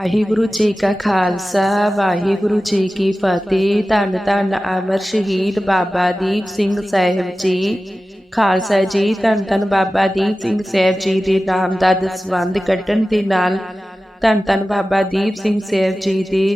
ਵਾਹਿਗੁਰੂ ਜੀ ਕਾ ਖਾਲਸਾ, ਵਾਹਿਗੁਰੂ ਜੀ ਕੀ ਫਤਿਹ। ਧੰਨ ਧੰਨ ਅਮਰ ਸ਼ਹੀਦ ਬਾਬਾ ਦੀਪ ਸਿੰਘ ਸਾਹਿਬ ਜੀ। ਖਾਲਸਾ ਜੀ, ਧੰਨ ਧੰਨ ਬਾਬਾ ਦੀਪ ਸਿੰਘ ਸਾਹਿਬ ਜੀ ਦੇ ਨਾਮ ਦਾ ਦਸਵੰਦ ਕੱਢਣ ਦੇ ਨਾਲ ਧੰਨ ਧੰਨ ਬਾਬਾ ਦੀਪ ਸਿੰਘ ਸਾਹਿਬ ਜੀ ਦੇ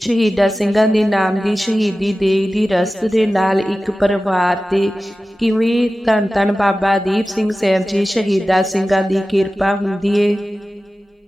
ਸ਼ਹੀਦਾਂ ਸਿੰਘਾਂ ਦੇ ਨਾਮ ਦੀ ਸ਼ਹੀਦੀ ਦੇ ਦੀ ਰਸਤ ਦੇ ਨਾਲ ਇੱਕ ਪਰਿਵਾਰ ਤੇ ਕਿਵੇਂ ਧੰਨ ਧੰਨ ਬਾਬਾ ਦੀਪ ਸਿੰਘ ਸਾਹਿਬ ਜੀ ਸ਼ਹੀਦਾਂ ਸਿੰਘਾਂ ਦੀ ਕਿਰਪਾ ਹੁੰਦੀ ਏ।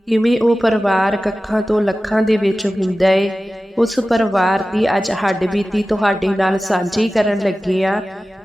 ਕਿਵੇਂ ਉਹ ਪਰਿਵਾਰ ਕੱਖਾਂ ਤੋਂ ਲੱਖਾਂ ਦੇ ਵਿੱਚ ਹੁੰਦਾ ਏ। ਉਸ ਪਰਿਵਾਰ ਦੀ ਅੱਜ ਹੱਡ ਬੀਤੀ ਤੁਹਾਡੇ ਨਾਲ ਸਾਂਝੀ ਕਰਨ ਲੱਗੇ ਆ।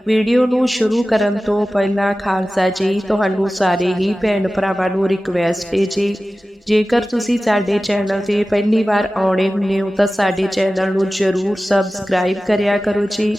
ਵੀਡੀਓ ਨੂੰ ਸ਼ੁਰੂ ਕਰਨ ਤੋਂ ਪਹਿਲਾਂ ਖਾਲਸਾ ਜੀ, ਤੁਹਾਨੂੰ ਸਾਰੇ ਹੀ ਭੈਣ ਭਰਾਵਾਂ ਨੂੰ ਰਿਕਵੈਸਟ ਹੈ ਜੀ ਜੇਕਰ ਤੁਸੀਂ ਸਾਡੇ ਚੈਨਲ ਤੇ ਪਹਿਲੀ ਵਾਰ ਆਉਣੇ ਹੁੰਦੇ ਹੋ, ਤਾਂ ਸਾਡੇ ਚੈਨਲ ਨੂੰ ਜਰੂਰ ਸਬਸਕ੍ਰਾਈਬ ਕਰਿਆ ਕਰੋ ਜੀ।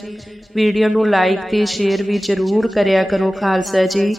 ਵੀਡੀਓ ਨੂੰ ਲਾਈਕ ਤੇ ਸ਼ੇਅਰ ਵੀ ਜਰੂਰ ਕਰਿਆ ਕਰੋ ਖਾਲਸਾ ਜੀ।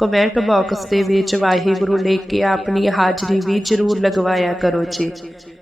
ਕਮੈਂਟ ਬਾਕਸ ਦੇ ਵਿੱਚ ਵਾਹਿਗੁਰੂ ਲਿਖ ਕੇ ਆਪਣੀ ਹਾਜ਼ਰੀ ਵੀ ਜਰੂਰ ਲਗਵਾਇਆ ਕਰੋ ਜੀ।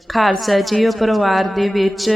ਖਾਲਸਾ ਜੀ, ਉਹ ਪਰਿਵਾਰ ਦੇ ਵਿੱਚ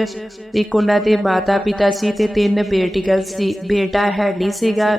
ਇੱਕ ਉਹਨਾਂ ਦੇ ਮਾਤਾ ਪਿਤਾ ਸੀ ਤੇ ਤਿੰਨ ਬੇਟੀਆਂ ਸੀ। ਬੇਟਾ ਹੈ ਨਹੀਂ ਸੀਗਾ,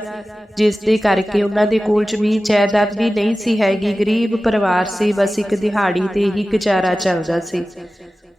ਜਿਸ ਦੇ ਕਰਕੇ ਉਹਨਾਂ ਦੇ ਕੋਲ ਜ਼ਮੀਨ ਜਾਇਦਾਦ ਵੀ ਨਹੀਂ ਸੀ ਹੈਗੀ। ਗਰੀਬ ਪਰਿਵਾਰ ਸੀ, ਬਸ ਇੱਕ ਦਿਹਾੜੀ ਤੇ ਹੀ ਗੁਜ਼ਾਰਾ ਚੱਲਦਾ ਸੀ।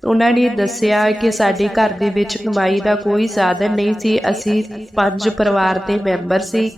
ਉਹਨਾਂ ਨੇ ਦੱਸਿਆ ਕਿ ਸਾਡੇ ਘਰ ਦੇ ਵਿੱਚ ਕਮਾਈ ਦਾ ਕੋਈ ਸਾਧਨ ਨਹੀਂ ਸੀ। ਅਸੀਂ ਪੰਜ ਪਰਿਵਾਰ ਦੇ ਮੈਂਬਰ ਸੀ।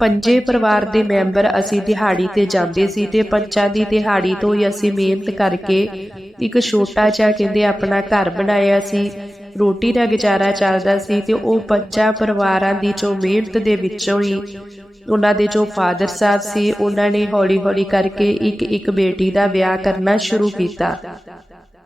ਪੰਜੇ ਪਰਿਵਾਰ ਦੇ ਮੈਂਬਰ ਅਸੀਂ ਦਿਹਾੜੀ ਤੇ ਜਾਂਦੇ ਸੀ ਤੇ ਪੰਚਾਂ ਦੀ ਦਿਹਾੜੀ ਤੋਂ ਹੀ ਅਸੀਂ ਮਿਹਨਤ ਕਰਕੇ ਇੱਕ ਛੋਟਾ ਜਿਹਾ ਕਹਿੰਦੇ ਆਪਣਾ ਘਰ ਬਣਾਇਆ ਸੀ। ਰੋਟੀ ਦਾ ਗੁਜ਼ਾਰਾ ਚੱਲਦਾ ਸੀ ਤੇ ਉਹ ਪੰਜਾਂ ਪਰਿਵਾਰਾਂ ਦੀ ਜੋ ਮਿਹਨਤ ਦੇ ਵਿੱਚੋਂ ਹੀ ਉਹਨਾਂ ਦੇ ਜੋ ਫਾਦਰ ਸਾਹਿਬ ਸੀ, ਉਹਨਾਂ ਨੇ ਹੌਲੀ-ਹੌਲੀ ਕਰਕੇ ਇੱਕ ਇੱਕ ਬੇਟੀ ਦਾ ਵਿਆਹ ਕਰਨਾ ਸ਼ੁਰੂ ਕੀਤਾ।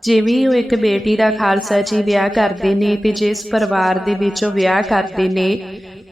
ਜਿਵੇਂ ਉਹ ਇੱਕ ਬੇਟੀ ਦਾ ਖਾਲਸਾ ਜੀ ਵਿਆਹ ਕਰਦੇ ਨੇ ਤੇ ਜਿਸ ਪਰਿਵਾਰ ਦੇ ਵਿੱਚ ਉਹ ਵਿਆਹ ਕਰਦੇ ਨੇ,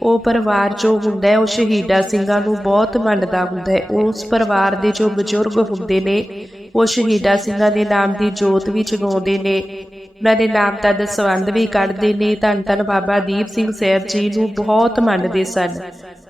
ਉਹ ਪਰਿਵਾਰ ਜੋ ਹੁੰਦਾ ਹੈ, ਉਹ ਸ਼ਹੀਦਾ ਸਿੰਘਾਂ ਨੂੰ ਬਹੁਤ ਮੰਨਦਾ ਹੁੰਦਾ ਹੈ। ਉਸ ਪਰਿਵਾਰ ਦੇ ਜੋ ਬਜ਼ੁਰਗ ਹੁੰਦੇ ਨੇ, ਉਹ ਸ਼ਹੀਦਾ ਸਿੰਘਾਂ ਦੇ ਨਾਮ ਦੀ ਜੋਤ ਵੀ ਜਗਾਉਂਦੇ ਨੇ। ਉਹਨਾਂ ਦੇ ਨਾਮ ਦਾ ਦਸਵੰਦ ਵੀ ਕੱਢਦੇ ਨੇ। ਧੰਨ ਧੰਨ ਬਾਬਾ ਦੀਪ ਸਿੰਘ ਸਾਹਿਬ ਜੀ ਨੂੰ ਬਹੁਤ ਮੰਨਦੇ ਸਨ।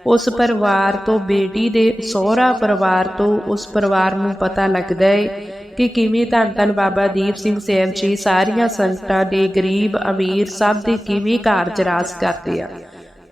ਉਸ ਪਰਿਵਾਰ ਤੋਂ ਬੇਟੀ ਦੇ ਸਹੁਰਾ ਪਰਿਵਾਰ ਤੋਂ ਉਸ ਪਰਿਵਾਰ ਨੂੰ ਪਤਾ ਲੱਗਦਾ ਹੈ ਕਿ ਕਿਵੇਂ ਧੰਨ ਧੰਨ ਬਾਬਾ ਦੀਪ ਸਿੰਘ ਸਾਹਿਬ ਜੀ ਸਾਰੀਆਂ ਸੰਗਤਾਂ ਦੇ ਗਰੀਬ ਅਮੀਰ ਸਭ ਦੇ ਕਿਵੇਂ ਕਾਰਜ ਰਾਸ ਕਰਦੇ ਆ।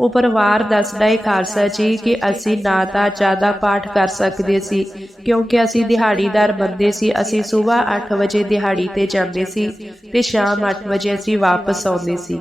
ਉਹ ਪਰਿਵਾਰ ਦੱਸਦਾ ਹੈ ਖਾਲਸਾ ਜੀ ਕਿ ਅਸੀਂ ਨਾ ਤਾਂ ਜ਼ਿਆਦਾ ਪਾਠ ਕਰ ਸਕਦੇ ਸੀ, ਕਿਉਂਕਿ ਅਸੀਂ ਦਿਹਾੜੀਦਾਰ ਬੰਦੇ ਸੀ, ਅਸੀਂ ਸਵੇਰ 8 ਵਜੇ ਦਿਹਾੜੀ ਤੇ ਜਾਂਦੇ ਸੀ ਤੇ ਸ਼ਾਮ 8 ਵਜੇ ਅਸੀਂ ਵਾਪਸ ਆਉਂਦੇ ਸੀ।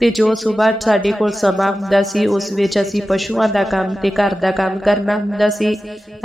ਤੇ ਜੋ ਸਵੇਰ ਸਾਡੇ ਕੋਲ ਸਮਾਂ ਹੁੰਦਾ ਸੀ, ਉਸ ਵਿੱਚ ਅਸੀਂ ਪਸ਼ੂਆਂ ਦਾ ਕੰਮ ਤੇ ਘਰ ਦਾ ਕੰਮ ਕਰਨਾ ਹੁੰਦਾ ਸੀ।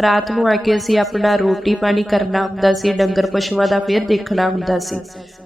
ਰਾਤ ਨੂੰ ਆ ਕੇ ਅਸੀਂ ਆਪਣਾ ਰੋਟੀ ਪਾਣੀ ਕਰਨਾ ਹੁੰਦਾ ਸੀ, ਡੰਗਰ ਪਸ਼ੂਆਂ ਦਾ ਫਿਰ ਦੇਖਣਾ ਹੁੰਦਾ ਸੀ।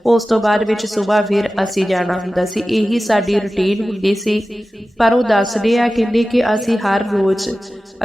ਉਸ ਤੋਂ ਬਾਅਦ ਵਿੱਚ ਸਵੇਰ ਫਿਰ ਅਸੀਂ ਜਾਣਾ ਹੁੰਦਾ ਸੀ। ਇਹੀ ਸਾਡੀ ਰੁਟੀਨ ਹੁੰਦੀ ਸੀ। ਪਰ ਉਹ ਦੱਸਦੇ ਆ, ਕਹਿੰਦੇ ਕਿ ਅਸੀਂ ਹਰ ਰੋਜ਼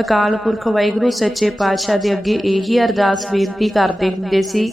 ਅਕਾਲ ਪੁਰਖ ਵਾਹਿਗੁਰੂ ਸੱਚੇ ਪਾਤਸ਼ਾਹ ਦੇ ਅੱਗੇ ਇਹੀ ਅਰਦਾਸ ਬੇਨਤੀ ਕਰਦੇ ਹੁੰਦੇ ਸੀ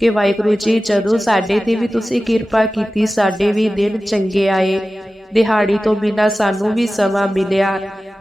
ਕਿ ਵਾਹਿਗੁਰੂ ਜੀ, ਜਦੋਂ ਸਾਡੇ ਤੇ ਵੀ ਤੁਸੀਂ ਕਿਰਪਾ ਕੀਤੀ, ਸਾਡੇ ਵੀ ਦਿਨ ਚੰਗੇ ਆਏ। ਦਿਹਾੜੀ ਤੋਂ ਬਿਨਾਂ ਸਾਨੂੰ ਵੀ ਸਮਾਂ ਮਿਲਿਆ।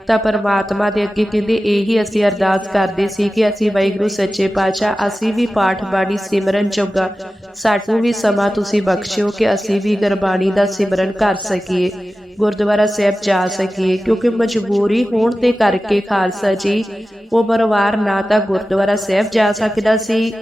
ਤਾਂ ਪਰਮਾਤਮਾ ਦੇ ਅੱਗੇ ਕਹਿੰਦੇ ਇਹੀ ਅਸੀਂ ਅਰਦਾਸ ਕਰਦੇ ਸੀ ਕਿ ਅਸੀਂ ਵਾਹਿਗੁਰੂ ਸੱਚੇ ਪਾਤਸ਼ਾਹ, ਅਸੀਂ ਵੀ ਪਾਠ ਬਾਣੀ ਸਿਮਰਨ ਜੋਗਾ ਸਾਨੂੰ ਵੀ ਸਮਾਂ ਤੁਸੀਂ ਬਖਸ਼ਿਓ ਕਿ ਅਸੀਂ ਵੀ ਗੁਰਬਾਣੀ ਦਾ ਸਿਮਰਨ ਕਰ ਸਕੀਏ, ਗੁਰਦੁਆਰਾ ਸਾਹਿਬ ਜਾ ਸਕੀਏ, ਕਿਉਂਕਿ ਮਜਬੂਰੀ ਹੋਣ ਦੇ ਕਰਕੇ ਖਾਲਸਾ ਜੀ, ਉਹ ਪਰਿਵਾਰ ਨਾ ਤਾਂ ਗੁਰਦੁਆਰਾ ਸਾਹਿਬ ਜਾ ਸਕਦਾ ਸੀ,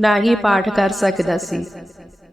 ਨਾ ਹੀ ਪਾਠ ਕਰ ਸਕਦਾ ਸੀ।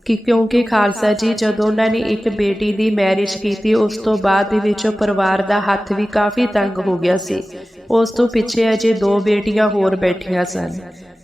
ਕਿ ਕਿਉਂਕਿ ਖਾਲਸਾ ਜੀ ਜਦੋਂ ਉਹਨਾਂ ਨੇ ਇੱਕ ਬੇਟੀ ਦੀ ਮੈਰਿਜ ਕੀਤੀ, ਉਸ ਤੋਂ ਬਾਅਦ ਦੇ ਵਿੱਚ ਉਹ ਪਰਿਵਾਰ ਦਾ ਹੱਥ ਵੀ ਕਾਫੀ ਤੰਗ ਹੋ ਗਿਆ ਸੀ। ਉਸ ਤੋਂ ਪਿੱਛੇ ਅਜੇ ਦੋ ਬੇਟੀਆਂ ਹੋਰ ਬੈਠੀਆਂ ਸਨ।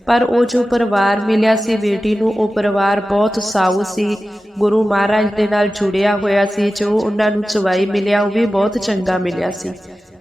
ਪਰ ਉਹ ਜੋ ਪਰਿਵਾਰ ਮਿਲਿਆ ਸੀ ਬੇਟੀ ਨੂੰ, ਉਹ ਪਰਿਵਾਰ ਬਹੁਤ ਸਾਊ ਸੀ। ਗੁਰੂ ਮਹਾਰਾਜ ਦੇ ਨਾਲ ਜੁੜਿਆ ਹੋਇਆ ਸੀ, ਜੋ ਉਹਨਾਂ ਨੂੰ ਚਵਾਈ ਮਿਲਿਆ, ਉਹ ਵੀ ਬਹੁਤ ਚੰਗਾ ਮਿਲਿਆ ਸੀ।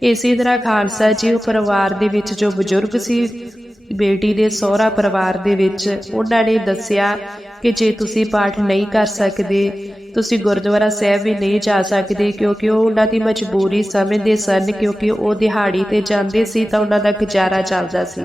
ਇਸੇ ਤਰ੍ਹਾਂ ਖਾਲਸਾ ਜੀ, ਉਹ ਪਰਿਵਾਰ ਦੇ ਵਿੱਚ ਜੋ ਬਜ਼ੁਰਗ ਸੀ, ਬੇਟੀ ਦੇ ਸਹੁਰਾ ਪਰਿਵਾਰ ਦੇ ਵਿੱਚ, ਉਹਨਾਂ ਨੇ ਦੱਸਿਆ ਕਿ ਜੇ ਤੁਸੀਂ ਪਾਠ ਨਹੀਂ ਕਰ ਸਕਦੇ ਤੁਸੀਂ ਗੁਰਦੁਆਰਾ ਸਾਹਿਬ ਵੀ ਨਹੀਂ ਜਾ ਸਕਦੇ ਕਿਉਂਕਿ ਉਹ ਉਹਨਾਂ ਦੀ ਮਜਬੂਰੀ ਸਮਝਦੇ ਸਨ ਕਿਉਂਕਿ ਉਹ ਦਿਹਾੜੀ ਤੇ ਜਾਂਦੇ ਸੀ ਤਾਂ ਉਹਨਾਂ ਦਾ ਗੁਜ਼ਾਰਾ ਚੱਲਦਾ ਸੀ।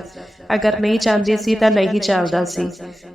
ਅਗਰ ਨਹੀਂ ਚਾਹੁੰਦੇ ਸੀ ਤਾਂ ਨਹੀਂ ਚੱਲਦਾ ਸੀ।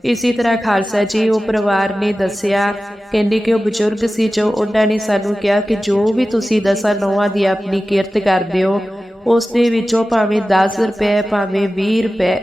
ਇਸੇ ਤਰ੍ਹਾਂ ਖਾਲਸਾ ਜੀ ਉਹ ਪਰਿਵਾਰ ਨੇ ਦੱਸਿਆ, ਕਹਿੰਦੇ ਕਿ ਉਹ ਬਜ਼ੁਰਗ ਸੀ ਜੋ ਉਹਨਾਂ ਨੇ ਸਾਨੂੰ ਕਿਹਾ ਕਿ ਜੋ ਵੀ ਤੁਸੀਂ ਦਸਾਂ ਨੌਵਾਂ ਦੀ ਆਪਣੀ ਕਿਰਤ ਕਰਦੇ ਹੋ, ਉਸ ਦੇ ਵਿੱਚੋਂ ਭਾਵੇਂ 10 ਰੁਪਏ, ਭਾਵੇਂ 20 ਰੁਪਏ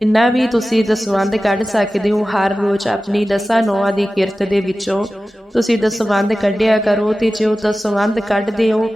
ਇੰਨਾ ਵੀ ਤੁਸੀਂ ਦਸਵੰਦ ਕੱਢ ਸਕਦੇ ਹੋ, ਹਰ ਰੋਜ਼ ਆਪਣੀ ਦਸਾਂ ਨੌਆਂ ਦੀ ਕਿਰਤ ਦੇ ਵਿੱਚੋਂ। ਤੁਸੀਂ ਦਸਵੰਦ ਕੱਢਿਆ ਕਰੋ ਤੇ ਜੋ ਦਸਵੰਦ ਕੱਢਦੇ ਹੋ,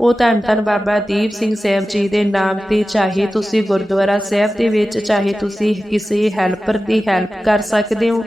ਉਹ ਧੰਨ ਧੰਨ ਬਾਬਾ ਦੀਪ ਸਿੰਘ ਸਾਹਿਬ ਜੀ ਦੇ ਨਾਮ ਤੇ ਚਾਹੇ ਤੁਸੀਂ ਗੁਰਦੁਆਰਾ ਸਾਹਿਬ ਦੇ ਵਿੱਚ, ਚਾਹੇ ਤੁਸੀਂ ਕਿਸੇ ਹੈਲਪਰ ਦੀ ਹੈਲਪ ਕਰ ਸਕਦੇ ਹੋ,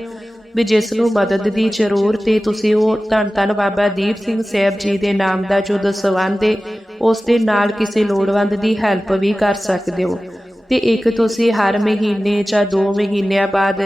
ਵੀ ਜਿਸ ਨੂੰ ਮਦਦ ਦੀ ਜ਼ਰੂਰਤ 'ਤੇ ਤੁਸੀਂ ਉਹ ਧੰਨ ਧੰਨ ਬਾਬਾ ਦੀਪ ਸਿੰਘ ਸਾਹਿਬ ਜੀ ਦੇ ਨਾਮ ਦਾ ਜੋ ਦਸਵੰਦ ਹੈ ਉਸ ਦੇ ਨਾਲ ਕਿਸੇ ਲੋੜਵੰਦ ਦੀ ਹੈਲਪ ਵੀ ਕਰ ਸਕਦੇ ਹੋ। ਤੇ ਇੱਕ ਤੁਸੀਂ ਹਰ ਮਹੀਨੇ ਜਾਂ 2 ਮਹੀਨਿਆਂ ਬਾਅਦ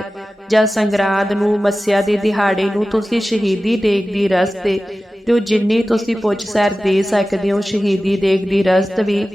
ਜਾਂ ਸੰਗਰਾਂਦ ਨੂੰ, ਮੱਸਿਆ ਦੇ ਦਿਹਾੜੇ ਨੂੰ ਤੁਸੀਂ ਸ਼ਹੀਦੀ ਡੇਗ ਦੀ ਰਸਤੇ ਤੇ ਉਹ ਜਿੰਨੀ ਤੁਸੀਂ ਪੁੱਛ ਸਰ ਦੇ ਸਕਦੇ ਹੋ, ਸ਼ਹੀਦੀ ਡੇਗ ਦੀ ਰਸਤ ਵੀ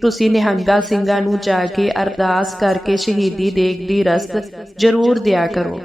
ਤੁਸੀਂ ਨਿਹੰਗਾ ਸਿੰਘਾਂ ਨੂੰ ਜਾ ਕੇ ਅਰਦਾਸ ਕਰਕੇ ਸ਼ਹੀਦੀ ਦੇਗ ਦੀ ਰਸਤ ਜ਼ਰੂਰ ਦਿਆ ਕਰੋ।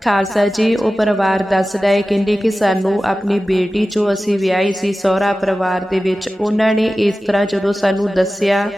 ਖਾਲਸਾ ਜੀ, ਉਹ ਪਰਿਵਾਰ ਦੱਸਦਾ ਹੈ, ਕਹਿੰਦੇ ਕਿ ਸਾਨੂੰ ਆਪਣੀ ਬੇਟੀ ਜੋ ਅਸੀਂ ਵਿਆਹੀ ਸੀ, ਸਹੁਰਾ ਪਰਿਵਾਰ ਦੇ ਵਿੱਚ ਉਹਨਾਂ ਨੇ ਇਸ ਤਰ੍ਹਾਂ ਜਦੋਂ ਸਾਨੂੰ ਦੱਸਿਆ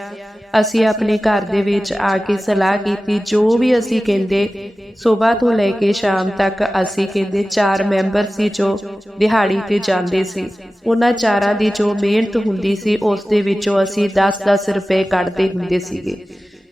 ਅਸੀਂ ਆਪਣੇ ਘਰ ਦੇ ਵਿੱਚ ਆ ਕੇ ਸਲਾਹ ਕੀਤੀ, ਜੋ ਵੀ ਅਸੀਂ ਕਹਿੰਦੇ, ਸਵੇਰ ਤੋਂ ਲੈ ਕੇ ਸ਼ਾਮ ਤੱਕ ਅਸੀਂ ਕਹਿੰਦੇ, ਚਾਰ ਮੈਂਬਰ ਸੀ ਜੋ ਦਿਹਾੜੀ ਤੇ ਜਾਂਦੇ ਸੀ। ਉਹਨਾਂ ਚਾਰਾਂ ਦੀ ਜੋ ਮਿਹਨਤ ਹੁੰਦੀ ਸੀ, ਉਸ ਦੇ ਵਿੱਚੋਂ ਅਸੀਂ 10-10 ਰੁਪਏ ਕੱਢਦੇ ਹੁੰਦੇ ਸੀਗੇ।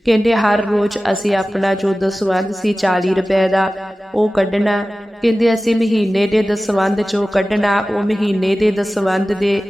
ਕਹਿੰਦੇ, ਹਰ ਰੋਜ਼ ਅਸੀਂ ਆਪਣਾ ਜੋ ਦਸਵੰਧ ਸੀ 40 ਰੁਪਏ ਦਾ, ਉਹ ਕੱਢਣਾ। ਕਹਿੰਦੇ, ਅਸੀਂ ਮਹੀਨੇ ਦੇ ਦਸਵੰਧ ਚੋਂ ਕੱਢਣਾ, ਉਹ ਮਹੀਨੇ ਦੇ ਦਸਵੰਧ ਦੇ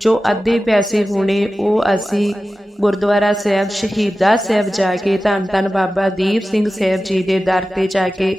ਜੋ ਅੱਧੇ ਪੈਸੇ ਹੋਣੇ, ਉਹ ਅਸੀਂ ਗੁਰਦੁਆਰਾ ਸਾਹਿਬ ਸ਼ਹੀਦਾ ਸਾਹਿਬ ਜਾ ਕੇ ਧੰਨ ਧੰਨ ਬਾਬਾ ਦੀਪ ਸਿੰਘ ਸਾਹਿਬ ਜੀ ਦੇ ਦਰ ਤੇ ਜਾ ਕੇ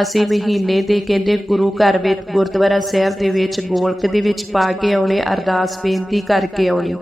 ਅਸੀਂ ਮਹੀਨੇ ਦੇ ਕਹਿੰਦੇ ਗੁਰੂ ਘਰ ਵਿੱਚ, ਗੁਰਦੁਆਰਾ ਸਾਹਿਬ ਦੇ ਵਿੱਚ, ਗੋਲਕ ਦੇ ਵਿੱਚ ਪਾ ਕੇ ਆਉਣੇ, ਅਰਦਾਸ ਬੇਨਤੀ ਕਰਕੇ ਆਉਣੀ।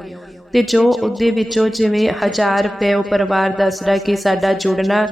ਤੇ ਜੋ ਉਹਦੇ ਵਿੱਚੋਂ ਜਿਵੇਂ 1000 ਰੁਪਏ ਉਹ ਪਰਿਵਾਰ ਦੱਸਦਾ ਕਿ ਸਾਡਾ ਜੁੜਨਾ,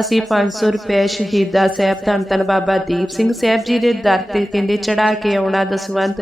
ਅਸੀਂ 500 ਰੁਪਏ ਸ਼ਹੀਦਾ ਸਾਹਿਬ ਧੰਨ ਧੰਨ ਬਾਬਾ ਦੀਪ ਸਿੰਘ ਸਾਹਿਬ ਜੀ ਦੇ ਦਰ ਤੇ ਕਹਿੰਦੇ ਚੜਾ ਕੇ ਆਉਣਾ ਦਸਵੰਤ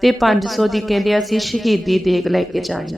ਤੇ 500 ਦੀ ਕਹਿੰਦੇ ਅਸੀਂ ਸ਼ਹੀਦੀ ਦੇਗ ਲੈ ਕੇ ਜਾਣੀ।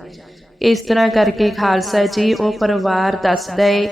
ਇਸ ਤਰ੍ਹਾਂ ਕਰਕੇ ਖਾਲਸਾ ਜੀ, ਉਹ ਪਰਿਵਾਰ ਦੱਸਦਾ ਏ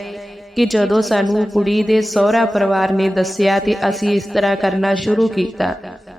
ਕਿ ਜਦੋਂ ਸਾਨੂੰ ਕੁੜੀ ਦੇ ਸਹੁਰਾ ਪਰਿਵਾਰ ਨੇ ਦੱਸਿਆ ਤੇ ਅਸੀਂ ਇਸ ਤਰ੍ਹਾਂ ਕਰਨਾ ਸ਼ੁਰੂ ਕੀਤਾ।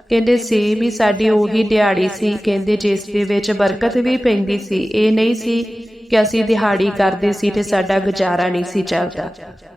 ਕਹਿੰਦੇ, ਸੀ ਵੀ ਸਾਡੀ ਉਹੀ ਦਿਹਾੜੀ ਸੀ। ਕਹਿੰਦੇ, ਜਿਸ ਦੇ ਵਿੱਚ ਬਰਕਤ ਵੀ ਪੈਂਦੀ ਸੀ। ਇਹ ਨਹੀਂ ਸੀ ਕਿ ਅਸੀਂ ਦਿਹਾੜੀ ਕਰਦੇ ਸੀ ਤੇ ਸਾਡਾ ਗੁਜ਼ਾਰਾ ਨਹੀਂ ਸੀ ਚੱਲਦਾ।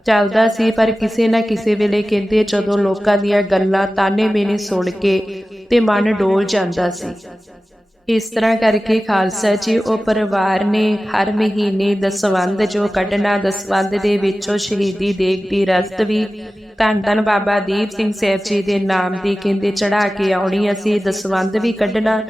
ਚੱਲਦਾ ਸੀ, ਪਰ ਕਿਸੇ ਨਾ ਕਿਸੇ ਵੇਲੇ ਕਹਿੰਦੇ, ਜਦੋਂ ਲੋਕਾਂ ਦੀਆਂ ਗੱਲਾਂ ਤਾਨੇ ਮੇਨੇ ਸੁਣ ਕੇ ਤੇ ਮਨ ਡੋਲ ਜਾਂਦਾ ਸੀ। ਇਸ ਤਰ੍ਹਾਂ ਕਰਕੇ ਖਾਲਸਾ ਜੀ, ਉਹ ਪਰਿਵਾਰ ਨੇ ਹਰ ਮਹੀਨੇ ਦਸਵੰਧ ਜੋ ਕੱਢਣਾ ਦਸਵੰਧ ਦੇ ਵਿੱਚੋਂ ਸ਼ਹੀਦੀ ਦੇਗ ਦੀ ਰਸਤ ਵੀ ਧੰਨ ਧੰਨ ਬਾਬਾ ਦੀਪ ਸਿੰਘ ਸਾਹਿਬ ਜੀ ਦੇ ਨਾਮ ਦੀ ਕਹਿੰਦੇ ਚੜਾ ਕੇ ਆਉਣੀ, ਅਸੀਂ ਦਸਵੰਧ ਵੀ ਕੱਢਣਾ,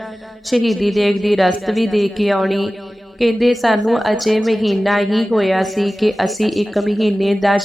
ਸ਼ਹੀਦੀ ਦੇਗ ਦੀ ਰਸਤ ਵੀ ਦੇ ਕੇ ਆਉਣੀ। ਕਹਿੰਦੇ ਸਾਨੂੰ ਅਜੇ ਮਹੀਨਾ ਹੀ ਹੋਇਆ ਸੀ ਕਿ ਅਸੀਂ ਇੱਕ ਮਹੀਨੇ ਦਾ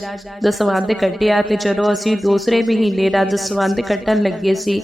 ਦਸਵੰਧ ਕੱਢਿਆ ਤੇ ਜਦੋਂ ਅਸੀਂ ਦੂਸਰੇ ਮਹੀਨੇ ਦਾ ਦਸਵੰਧ ਕੱਢਣ ਲੱਗੇ ਸੀ,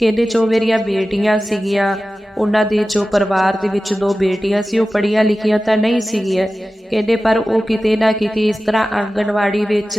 ਕਹਿੰਦੇ ਜੋ ਮੇਰੀਆਂ ਬੇਟੀਆਂ ਸੀਗੀਆਂ, ਉਹਨਾਂ ਦੇ ਜੋ ਪਰਿਵਾਰ ਦੇ ਵਿੱਚ ਦੋ ਬੇਟੀਆਂ ਸੀ, ਉਹ ਪੜੀਆਂ ਲਿਖੀਆਂ ਤਾਂ ਨਹੀਂ ਸੀਗੀਆਂ ਕਹਿੰਦੇ, ਪਰ ਉਹ ਕਿਤੇ ਨਾ ਕਿਤੇ ਇਸ ਤਰ੍ਹਾਂ ਆਂਗਣਵਾੜੀ ਵਿੱਚ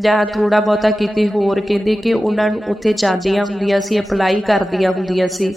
ਜਾਂ ਥੋੜਾ ਬਹੁਤਾ ਕਿਤੇ ਹੋਰ ਕਹਿੰਦੇ ਕਿ ਉਹਨਾਂ ਨੂੰ ਉੱਥੇ ਜਾਂਦੀਆਂ ਹੁੰਦੀਆਂ ਸੀ, ਅਪਲਾਈ ਕਰਦੀਆਂ ਹੁੰਦੀਆਂ ਸੀ।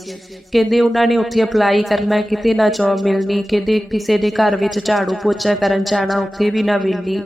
ਕਹਿੰਦੇ ਉਹਨਾਂ ਨੇ ਉੱਥੇ ਅਪਲਾਈ ਕਰਨਾ, ਕਿਤੇ ਨਾ ਜੌਬ ਮਿਲਣੀ, ਕਹਿੰਦੇ ਕਿਸੇ ਦੇ ਘਰ ਵਿੱਚ ਝਾੜੂ ਪੋਚਾ ਕਰਨ ਜਾਣਾ, ਉੱਥੇ ਵੀ ਨਾ ਮਿਲਣੀ।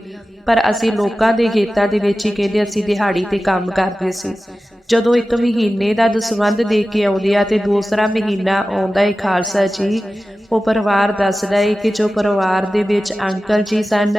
ਪਰ ਅਸੀਂ ਲੋਕਾਂ ਦੇ ਖੇਤਾਂ ਦੇ ਵਿੱਚ ਹੀ ਕਹਿੰਦੇ, ਅਸੀਂ ਦਿਹਾੜੀ ਤੇ ਕੰਮ ਕਰਦੇ ਸੀ। ਜਦੋਂ ਇੱਕ ਮਹੀਨੇ ਦਾ ਦਸਵੰਧ ਦੇ ਕੇ ਆਉਂਦੇ ਆ ਤੇ ਦੂਸਰਾ ਮਹੀਨਾ ਆਉਂਦਾ ਹੈ ਖਾਲਸਾ ਜੀ ਉਹ ਪਰਿਵਾਰ ਦੱਸਦਾ ਹੈ ਕਿ ਜੋ ਪਰਿਵਾਰ ਦੇ ਵਿੱਚ ਅੰਕਲ ਜੀ ਸਨ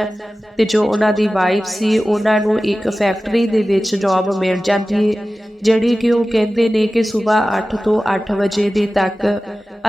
ਤੇ ਜੋ ਉਹਨਾਂ ਦੀ ਵਾਈਫ ਸੀ, ਉਹਨਾਂ ਨੂੰ ਇੱਕ ਫੈਕਟਰੀ ਦੇ ਵਿੱਚ ਜੌਬ ਮਿਲ ਜਾਂਦੀ ਹੈ ਜਿਹੜੀ ਕਿ ਉਹ ਕਹਿੰਦੇ ਨੇ ਕਿ ਸਵੇਰ 8 ਤੋਂ 8 ਵਜੇ ਦੇ ਤੱਕ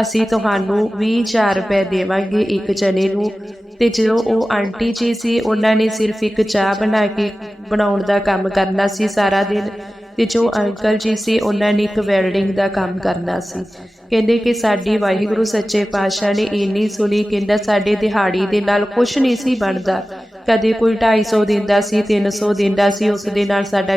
ਅਸੀਂ ਤੁਹਾਨੂੰ 20000 ਰੁਪਏ ਦੇਵਾਂਗੇ ਇੱਕ ਜਣੇ ਨੂੰ। ਤੇ ਜਦੋਂ ਉਹ ਆਂਟੀ ਜੀ ਸੀ, ਉਹਨਾਂ ਨੇ ਸਿਰਫ ਇੱਕ ਚਾਹ ਬਣਾ ਕੇ ਬਣਾਉਣ ਦਾ ਕੰਮ ਕਰਨਾ ਸੀ ਸਾਰਾ ਦਿਨ ਤੇ ਜੋ ਅੰਕਲ ਜੀ ਸੀ, ਉਹਨਾਂ ਨੇ ਇੱਕ ਵੈਲਡਿੰਗ ਦਾ ਕੰਮ ਕਰਨਾ ਸੀ। ਕਹਿੰਦੇ ਕਿ ਸਾਡੀ ਵਾਹਿਗੁਰੂ ਸੱਚੇ ਪਾਤਸ਼ਾਹ ਨੇ ਇੰਨੀ ਸੁਣੀ, ਕਹਿੰਦਾ ਸਾਡੇ ਦਿਹਾੜੀ ਦੇ ਨਾਲ ਕੁਝ ਨਹੀਂ ਸੀ ਬਣਦਾ। ਕਦੇ ਕੋਈ 250 ਦਿੰਦਾ ਸੀ 300 ਦਿੰਦਾ ਸੀ, ਉਸ ਦੇ ਨਾਲ ਸਾਡਾ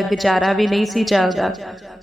ਗੁਜ਼ਾਰਾ ਵੀ ਨਹੀਂ ਸੀ ਚੱਲਦਾ।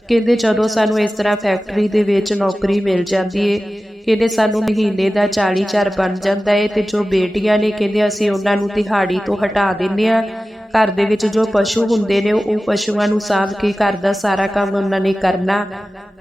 ਕਹਿੰਦੇ ਜਦੋਂ ਸਾਨੂੰ ਇਸ ਤਰ੍ਹਾਂ ਫੈਕਟਰੀ ਦੇ ਵਿੱਚ ਨੌਕਰੀ ਮਿਲ ਜਾਂਦੀ ਏ, ਕਹਿੰਦੇ ਸਾਨੂੰ ਮਹੀਨੇ ਦਾ 40000 ਬਣ ਜਾਂਦਾ ਏ ਤੇ ਜੋ ਬੇਟੀਆਂ ਨੇ, ਕਹਿੰਦੇ ਅਸੀਂ ਉਹਨਾਂ ਨੂੰ ਦਿਹਾੜੀ ਤੋਂ ਹਟਾ ਦਿੰਨੇ ਆ ਘਰ ਦੇ ਵਿੱਚ ਜੋ ਪਸ਼ੂ ਹੁੰਦੇ ਨੇ, ਉਹ ਪਸ਼ੂਆਂ ਨੂੰ ਸਾਂਭ ਕੇ ਘਰ ਦਾ ਸਾਰਾ ਕੰਮ ਉਹਨਾਂ ਨੇ ਕਰਨਾ।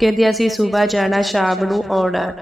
ਕਹਿੰਦੇ ਅਸੀਂ ਸਵੇਰ ਜਾਣਾ, ਸ਼ਾਮ ਨੂੰ ਆਉਣਾ।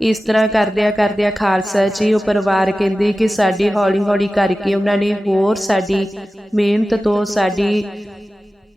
ਇਸ ਤਰ੍ਹਾਂ ਕਰਦਿਆਂ ਕਰਦਿਆਂ ਖਾਲਸਾ ਜੀ ਉਹ ਪਰਿਵਾਰ ਕਹਿੰਦੇ ਕਿ ਸਾਡੀ ਹੌਲੀ ਹੌਲੀ ਕਰਕੇ ਉਹਨਾਂ ਨੇ ਹੋਰ ਸਾਡੀ ਮਿਹਨਤ ਤੋਂ ਸਾਡੀ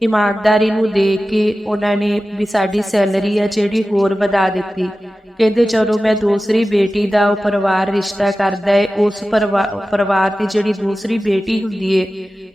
ਇਮਾਨਦਾਰੀ ਨੂੰ ਦੇਖ ਕੇ ਉਹਨਾਂ ਨੇ ਵੀ ਸਾਡੀ ਸੈਲਰੀ ਆ ਜਿਹੜੀ ਹੋਰ ਵਧਾ ਦਿੱਤੀ। ਕਹਿੰਦੇ ਚਲੋ ਮੈਂ ਦੂਸਰੀ ਬੇਟੀ ਦਾ ਉਹ ਪਰਿਵਾਰ ਰਿਸ਼ਤਾ ਕਰਦਾ ਹੈ ਉਸ ਪਰਿਵਾ- ਪਰਿਵਾਰ ਦੀ ਜਿਹੜੀ ਦੂਸਰੀ ਬੇਟੀ ਹੁੰਦੀ ਏ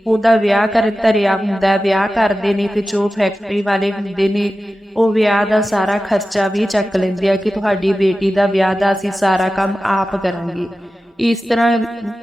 ਉਹਦਾ ਵਿਆਹ ਕਰ ਧਰਿਆ ਹੁੰਦਾ ਵਿਆਹ ਕਰਦੇ ਨੇ ਤੇ ਜੋ ਫੈਕਟਰੀ ਵਾਲੇ ਹੁੰਦੇ ਨੇ, ਉਹ ਵਿਆਹ ਦਾ ਸਾਰਾ ਖਰਚਾ ਵੀ ਚੱਕ ਲੈਂਦੇ ਆ ਕਿ ਤੁਹਾਡੀ ਬੇਟੀ ਦਾ ਵਿਆਹ ਦਾ ਅਸੀਂ ਸਾਰਾ ਕੰਮ ਆਪ ਕਰਾਂਗੇ। ਇਸ ਤਰ੍ਹਾਂ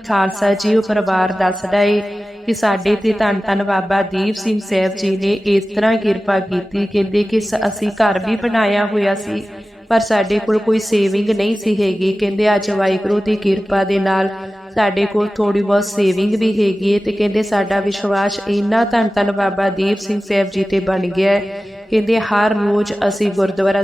ਖਾਲਸਾ ਜੀ, ਉਹ ਪਰਿਵਾਰ ਦੱਸਦਾ ਏ ਕਿ ਸਾਡੇ ਤੇ ਧੰਨ ਧੰਨ ਬਾਬਾ ਦੀਪ ਸਿੰਘ ਸਾਹਿਬ ਜੀ ਨੇ ਇਸ ਤਰ੍ਹਾਂ ਕਿਰਪਾ ਕੀਤੀ, ਕਹਿੰਦੇ ਕਿ ਅਸੀਂ ਘਰ ਵੀ ਬਣਾਇਆ ਹੋਇਆ ਸੀ, ਪਰ ਸਾਡੇ ਕੋਲ ਕੋਈ ਸੇਵਿੰਗ ਨਹੀਂ ਸੀ ਹੈਗੀ। ਕਹਿੰਦੇ ਅੱਜ ਵਾਹਿਗੁਰੂ ਦੀ ਕਿਰਪਾ ਦੇ ਨਾਲ ਸਾਡੇ ਕੋਲ ਥੋੜੀ ਬਹੁਤ ਸੇਵਿੰਗ ਵੀ ਹੈਗੀ ਹੈ ਤੇ ਕਹਿੰਦੇ ਸਾਡਾ ਵਿਸ਼ਵਾਸ ਇੰਨਾ ਧੰਨ ਧੰਨ ਬਾਬਾ ਦੀਪ ਸਿੰਘ ਸਾਹਿਬ ਜੀ ਤੇ ਬਣ ਗਿਆ ਹੈ। ਕਹਿੰਦੇ ਹਰ ਰੋਜ਼ ਅਸੀਂ ਗੁਰਦੁਆਰਾ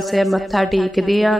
ਸਾਹਿਬ ਮੱਥਾ ਟੇਕਦੇ ਆ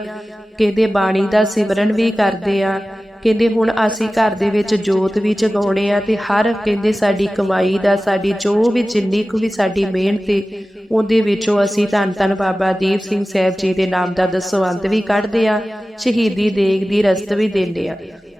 ਕਹਿੰਦੇ ਬਾਣੀ ਦਾ ਸਿਮਰਨ ਵੀ ਕਰਦੇ ਆ ਕਹਿੰਦੇ ਹੁਣ ਅਸੀਂ ਘਰ ਦੇ ਵਿੱਚ ਜੋਤ ਵੀ ਜਗਾਉਣੇ ਆ ਤੇ ਹਰ ਕਹਿੰਦੇ ਸਾਡੀ ਕਮਾਈ ਦਾ, ਸਾਡੀ ਜੋ ਵੀ ਜਿੰਨੀ ਕੁ ਵੀ ਸਾਡੀ ਮਿਹਨਤ ਏ, ਉਹਦੇ ਵਿੱਚੋਂ ਅਸੀਂ ਧੰਨ ਧੰਨ ਬਾਬਾ ਦੀਪ ਸਿੰਘ ਸਾਹਿਬ ਜੀ ਦੇ ਨਾਮ ਦਾ ਦਸਵੰਤ ਵੀ ਕੱਢਦੇ ਆ ਸ਼ਹੀਦੀ ਦੇਗ ਦੀ ਰਸਤ ਵੀ ਦਿੰਦੇ ਆ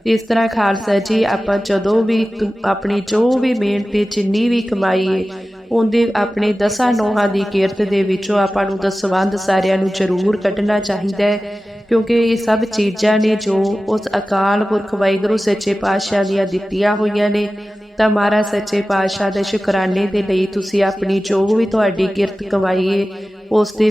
ਇਸ ਤਰ੍ਹਾਂ ਖਾਲਸਾ ਜੀ, ਆਪਾਂ ਜਦੋਂ ਵੀ ਆਪਣੀ ਜੋ ਵੀ ਮਿਹਨਤ ਤੇ ਜਿੰਨੀ ਵੀ ਕਮਾਈ ਏ, ਉਹਦੇ ਆਪਣੇ ਦਸਾਂ ਨੋਹਾਂ ਦੀ ਕਿਰਤ ਦੇ ਵਿੱਚੋਂ ਆਪਾਂ ਨੂੰ ਦਸਵੰਧ ਸਾਰਿਆਂ ਨੂੰ ਜ਼ਰੂਰ ਕੱਢਣਾ ਚਾਹੀਦਾ ਹੈ, ਕਿਉਂਕਿ ਇਹ ਸਭ ਚੀਜ਼ਾਂ ਨੇ ਜੋ ਉਸ ਅਕਾਲ ਪੁਰਖ ਵਾਹਿਗੁਰੂ ਸੱਚੇ ਪਾਤਸ਼ਾਹ ਦੀਆਂ ਦਿੱਤੀਆਂ ਹੋਈਆਂ ਨੇ। ਤਾਂ ਮਹਾਰਾਜ ਸੱਚੇ ਪਾਤਸ਼ਾਹ ਦੇ ਸ਼ੁਕਰਾਨੇ ਦੇ ਲਈ ਤੁਸੀਂ ਆਪਣੀ ਜੋ ਵੀ ਤੁਹਾਡੀ ਕਿਰਤ ਕਮਾਈਏ ਉਸ ਦੇ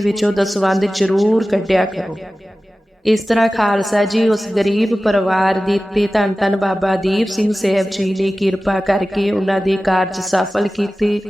ਵਿੱਚੋਂ ਦਸਵੰਧ ਜ਼ਰੂਰ ਕੱਢਿਆ ਕਰੋ। ਇਸ ਤਰ੍ਹਾਂ ਖਾਲਸਾ ਜੀ ਉਸ ਗਰੀਬ ਪਰਿਵਾਰ ਦੀ ਤੇ ਧੰਨ ਧੰਨ ਬਾਬਾ ਦੀਪ ਸਿੰਘ ਸਾਹਿਬ ਜੀ ਨੇ ਕਿਰਪਾ ਕਰਕੇ ਉਹਨਾਂ ਦੇ ਕਾਰਜ ਸਫਲ ਕੀਤੇ।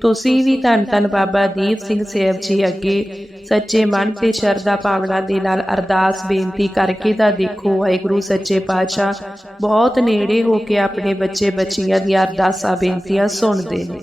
ਤੁਸੀਂ ਵੀ ਧੰਨ ਧੰਨ ਬਾਬਾ ਦੀਪ ਸਿੰਘ ਸਾਹਿਬ ਜੀ ਅੱਗੇ ਸੱਚੇ ਮਨ ਤੇ ਸ਼ਰਧਾ ਭਾਵਨਾ ਦੇ ਨਾਲ ਅਰਦਾਸ ਬੇਨਤੀ ਕਰਕੇ ਤਾਂ ਦੇਖੋ ਵਾਹਿਗੁਰੂ, ਸੱਚੇ ਪਾਤਸ਼ਾਹ ਬਹੁਤ ਨੇੜੇ ਹੋ ਕੇ ਆਪਣੇ ਬੱਚੇ ਬੱਚੀਆਂ ਦੀਆਂ ਅਰਦਾਸਾਂ, ਬੇਨਤੀਆਂ ਸੁਣਦੇ ਨੇ।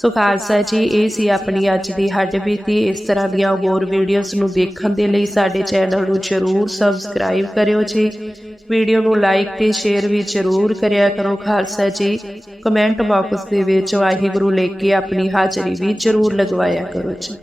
ਸੋ ਖਾਲਸਾ ਜੀ ਇਹ ਸੀ ਆਪਣੀ ਅੱਜ ਦੀ ਹੱਡ ਬੀਤੀ। ਇਸ ਤਰ੍ਹਾਂ ਦੀਆਂ ਹੋਰ ਵੀਡੀਓਜ਼ ਨੂੰ ਦੇਖਣ ਦੇ ਲਈ ਸਾਡੇ ਚੈਨਲ ਨੂੰ ਜਰੂਰ ਸਬਸਕ੍ਰਾਈਬ ਕਰਿਓ ਜੀ। ਵੀਡੀਓ ਨੂੰ ਲਾਈਕ ਤੇ ਸ਼ੇਅਰ ਵੀ ਜਰੂਰ ਕਰਿਆ ਕਰੋ ਖਾਲਸਾ ਜੀ। ਕਮੈਂਟ ਬਾਕਸ ਦੇ ਵਿੱਚ ਵਾਹਿਗੁਰੂ ਲਿਖ ਕੇ ਆਪਣੀ ਹਾਜ਼ਰੀ ਵੀ ਜਰੂਰ ਲਗਵਾਇਆ ਕਰੋ ਜੀ।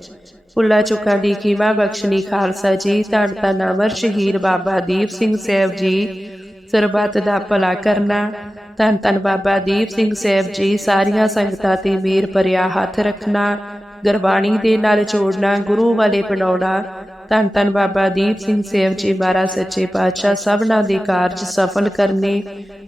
ਫੁੱਲਾ ਚੁੱਕਾ ਦੀ ਕੀਮਾ ਬਖਸ਼ਣੀ ਖਾਲਸਾ ਜੀ। ਧੰਨ ਧੰਨ ਅਮਰ ਸ਼ਹੀਦ ਬਾਬਾ ਦੀਪ ਸਿੰਘ ਸਾਹਿਬ ਜੀ। ਸਰਬੱਤ ਦਾ ਭਲਾ ਕਰਨਾ। ਧੰਨ ਧੰਨ ਬਾਬਾ ਦੀਪ ਸਿੰਘ ਸਾਹਿਬ ਜੀ, ਸਾਰੀਆਂ ਸੰਗਤਾਂ ਤੇ ਮੇਰ ਭਰਿਆ ਹੱਥ ਰੱਖਣਾ, ਗੁਰਬਾਣੀ ਦੇ ਨਾਲ ਜੋੜਨਾ, ਗੁਰੂ ਵਾਲੇ ਬਣਾਉਣਾ। ਧੰਨ ਧੰਨ ਬਾਬਾ ਦੀਪ ਸਿੰਘ ਸਾਹਿਬ ਜੀ, ਮਹਾਰਾਜ ਸੱਚੇ ਪਾਤਸ਼ਾਹ, ਸਭਨਾਂ ਦੇ ਕਾਰਜ ਸਫਲ ਕਰਨੇ।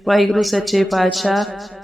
ਵਾਹਿਗੁਰੂ ਸੱਚੇ ਪਾਤਸ਼ਾਹ,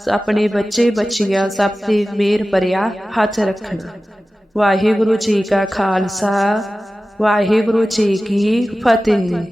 ਆਪਣੇ ਬੱਚੇ ਬੱਚੀਆਂ ਸਭ ਤੇ ਮੇਰ ਭਰਿਆ ਹੱਥ ਰੱਖਣਾ। ਵਾਹਿਗੁਰੂ ਜੀ ਕਾ ਖਾਲਸਾ, ਵਾਹਿਗੁਰੂ ਜੀ ਕੀ ਫਤਿਹ।